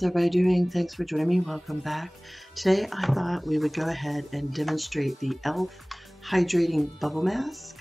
how's everybody doing? Thanks for joining me. Welcome back. Today I thought we would go ahead and demonstrate the e.l.f. Hydrating Bubble Mask.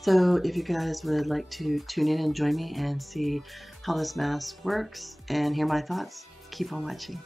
So if you guys would like to tune in and join me and see how this mask works and hear my thoughts, keep on watching.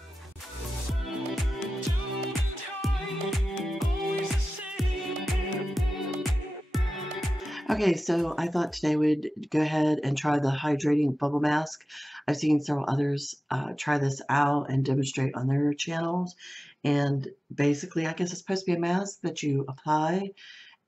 Okay, so I thought today we'd go ahead and try the hydrating bubble mask. I've seen several others uh, try this out and demonstrate on their channels. And basically, I guess it's supposed to be a mask that you apply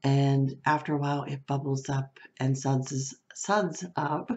and after a while it bubbles up and suds, suds up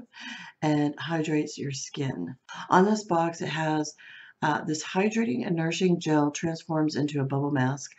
and hydrates your skin. On this box it has uh, this hydrating and nourishing gel transforms into a bubble mask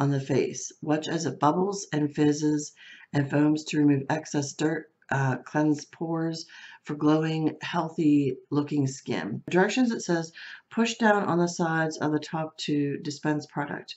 on the face. Watch as it bubbles and fizzes and foams to remove excess dirt, uh, cleanse pores for glowing, healthy looking skin. Directions it says push down on the sides of the top to dispense product.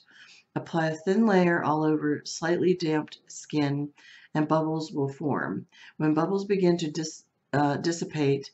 Apply a thin layer all over slightly damped skin and bubbles will form. When bubbles begin to dis, uh, dissipate,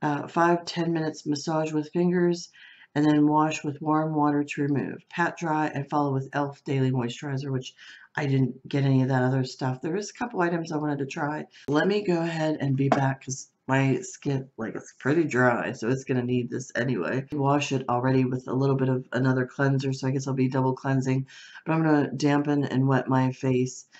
uh, 5-10 minutes massage with fingers and then wash with warm water to remove. Pat dry and follow with e.l.f. Daily Moisturizer, which I didn't get any of that other stuff. There is a couple items I wanted to try. Let me go ahead and be back because my skin, like, it's pretty dry, so it's going to need this anyway. Wash it already with a little bit of another cleanser, so I guess I'll be double cleansing. But I'm going to dampen and wet my face,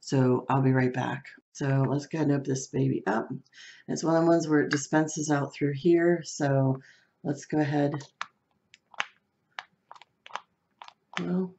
so I'll be right back. So let's go ahead and open this baby up. It's one of the ones where it dispenses out through here, so let's go ahead well,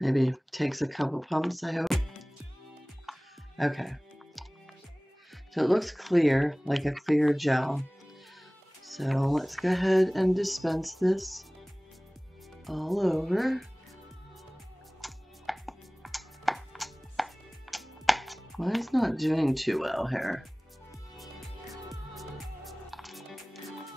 maybe takes a couple pumps, I hope. Okay. So it looks clear, like a clear gel. So let's go ahead and dispense this all over. Why is not doing too well here?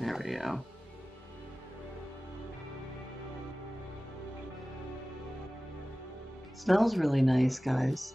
There we go. Smells really nice, guys.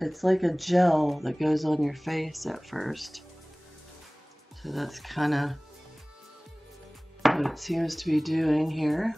It's like a gel that goes on your face at first. So that's kind of what it seems to be doing here.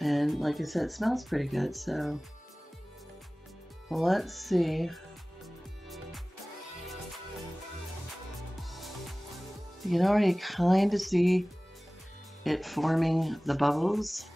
And like I said, it smells pretty good, so let's see You can already kind of see it forming the bubbles.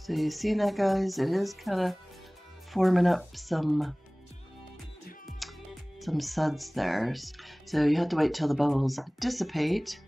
So you see that guys, it is kind of forming up some some suds there. So you have to wait till the bubbles dissipate.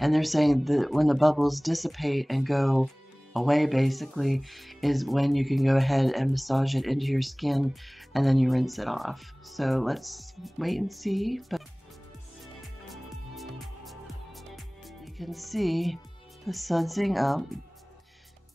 And they're saying that when the bubbles dissipate and go away basically is when you can go ahead and massage it into your skin and then you rinse it off. So let's wait and see. But you can see the sudsing up.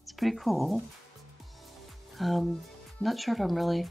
It's pretty cool. Um, not sure if I'm really, I'm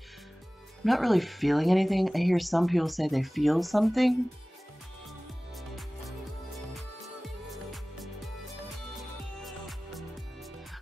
not really feeling anything. I hear some people say they feel something.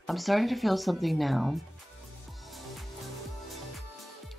I'm starting to feel something now.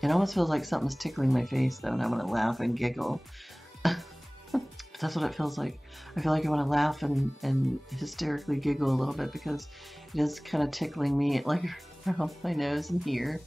It almost feels like something's tickling my face though, and I want to laugh and giggle. that's what it feels like. I feel like I want to laugh and, and hysterically giggle a little bit because it is kind of tickling me like around my nose and here.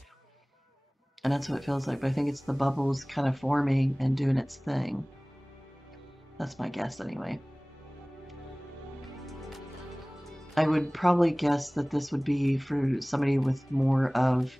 And that's what it feels like, but I think it's the bubbles kind of forming and doing its thing. That's my guess anyway. I would probably guess that this would be for somebody with more of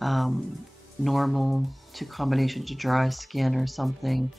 um, normal to combination to dry skin or something.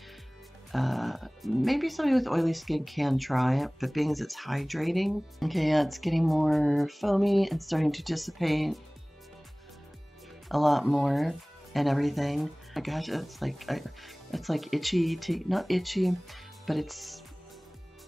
Uh, maybe somebody with oily skin can try it, but being as it's hydrating. Okay, yeah, it's getting more foamy and starting to dissipate a lot more and everything. My gosh, it's like, it's like itchy, to, not itchy, but it's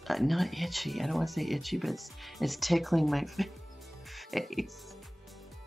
uh, not itchy. I don't want to say itchy, but it's, it's tickling my face.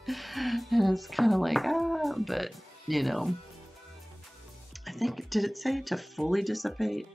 and it's kind of like, ah, but you know, I think, did it say to fully dissipate?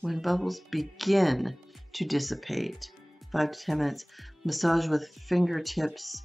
When bubbles begin to dissipate, 5 to 10 minutes, massage with fingertips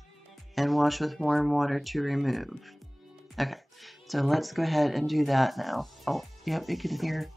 and wash with warm water to remove. Okay, so let's go ahead and do that now. Oh, yep, you can hear.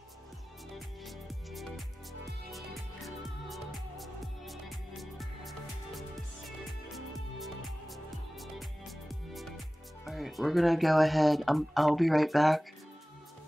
We're gonna go ahead. I'll be right back.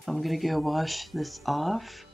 I'm gonna go wash this off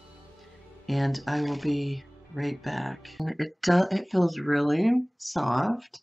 and I will be right back. It does, it feels really soft,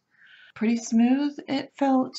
pretty smooth. It felt,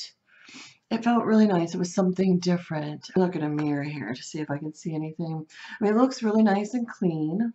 it felt really nice. It was something different. I'm not gonna mirror here to see if I can see anything. I mean, it looks really nice and clean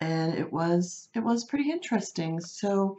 and it was, it was pretty interesting. So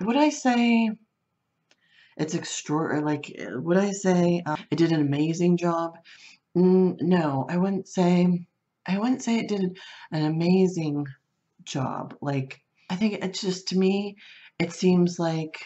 would I say it's extraordinary? Like, would I say uh, it did an amazing job? Mm, no, I wouldn't say I wouldn't say it did an amazing job. Like, I think it's just, to me, it seems like,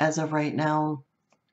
as of right now,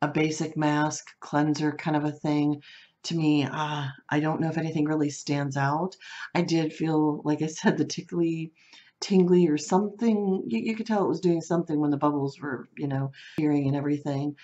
a basic mask cleanser kind of a thing. To me, uh, I don't know if anything really stands out. I did feel, like I said, the tickly, tingly or something. You, you could tell it was doing something when the bubbles were, you know, hearing and everything.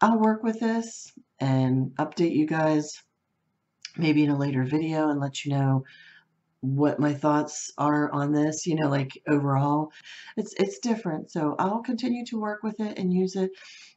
I'll work with this and update you guys maybe in a later video and let you know what my thoughts are on this, you know, like overall. It's it's different. So I'll continue to work with it and use it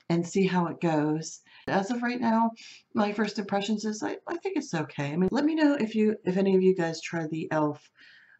and see how it goes. As of right now, my first impressions is I, I think it's okay. I mean, let me know if you if any of you guys tried the e.l.f.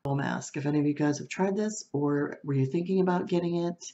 mask. If any of you guys have tried this or were you thinking about getting it?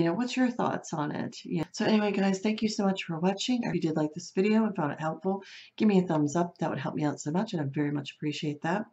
You know, what's your thoughts on it? Yeah. So anyway, guys, thank you so much for watching. If you did like this video and found it helpful, give me a thumbs up. That would help me out so much, and I very much appreciate that.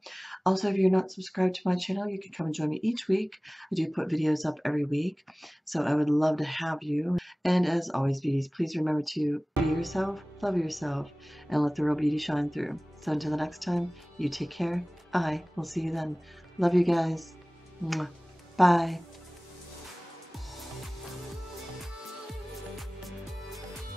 Also, if you're not subscribed to my channel, you can come and join me each week. I do put videos up every week, so I would love to have you. And as always, beauties, please remember to be yourself, love yourself, and let the real beauty shine through. So until the next time, you take care. I will see you then. Love you guys. Bye.